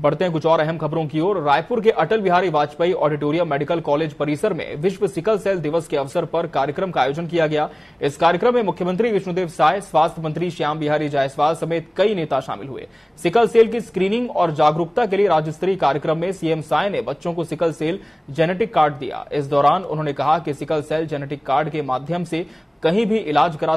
बढ़ते हैं कुछ और अहम खबरों की ओर। रायपुर के Atal Bihari Vajpayee auditorium medical college परिसर में विश्व सिकल सेल दिवस के अवसर पर कार्यक्रम का आयोजन किया गया। इस कार्यक्रम में मुख्यमंत्री विष्णुदेव साय, स्वास्थ्य मंत्री श्याम बिहारी जायसवाल समेत कई नेता शामिल हुए। सिकल सेल की स्क्रीनिंग और जागरूकता के लिए राज्य स्तरीय कार्यक्रम में सीएम साय ने बच्चों को सिकल सेल जेनेटिक कार्ड दिया। इस दौरान उन्होंने कहा कि सिकल सेल जेनेटिक कार्ड के माध्यम से कहीं भी इलाज करा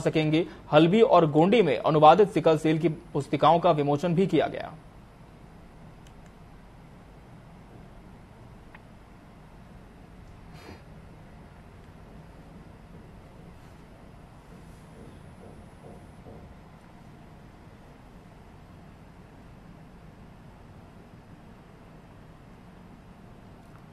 सकेंगे। हल्बी और गोंडी में अनुवादित सिकल सेल की पुस्तिकाओं का विमोचन भी किया गया।